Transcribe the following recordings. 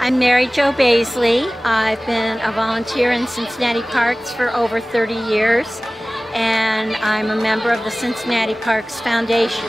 I'm Mary Jo Bazeley. I've been a volunteer in Cincinnati Parks for over 30 years and I'm a member of the Cincinnati Parks Foundation.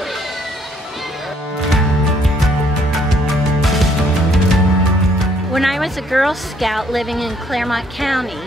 When I was a Girl Scout living in Clermont County,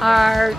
our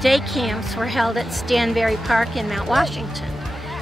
day camps were held at Stanbery Park in Mount Washington.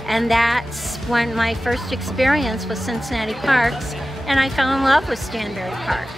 And that's when my first experience with Cincinnati Parks and I fell in love with Stanbery Park.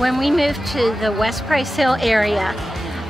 When we moved to the West Price Hill area,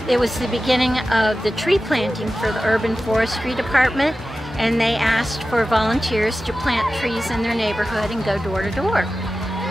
it was the beginning of the tree planting for the Urban Forestry Department and they asked for volunteers to plant trees in their neighborhood and go door to door.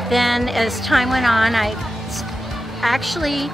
Then as time went on, I actually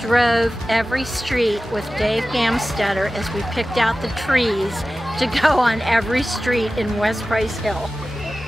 drove every street with Dave Gamstetter as we picked out the trees to go on every street in West Price Hill.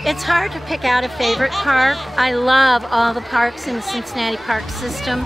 It's hard to pick out a favorite park. I love all the parks in the Cincinnati Park system,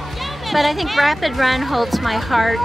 but I think Rapid Run holds my heart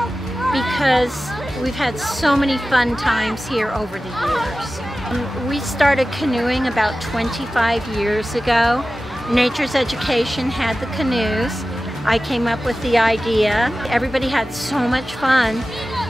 because we've had so many fun times here over the years. We started canoeing about 25 years ago. Nature's Education had the canoes. I came up with the idea. Everybody had so much fun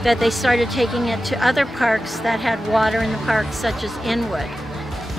that they started taking it to other parks that had water in the parks, such as Inwood.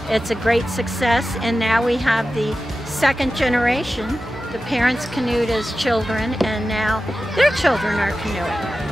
It's a great success and now we have the second generation. The parents canoed as children and now their children are canoeing.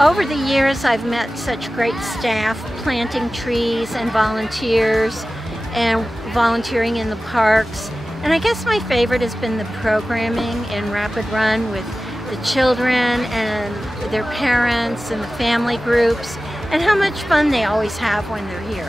Over the years, I've met such great staff planting trees and volunteers and volunteering in the parks. And I guess my favorite has been the programming in Rapid Run with the children and their parents and the family groups and how much fun they always have when they're here.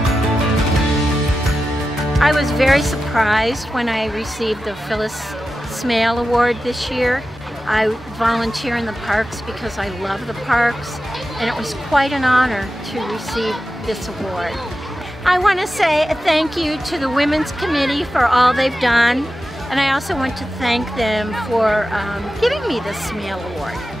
I was very surprised when I received the Phyllis Smale Award this year. I volunteer in the parks because I love the parks and it was quite an honor to receive this award. I want to say a thank you to the Women's Committee for all they've done, and I also want to thank them for um, giving me the Smale Award.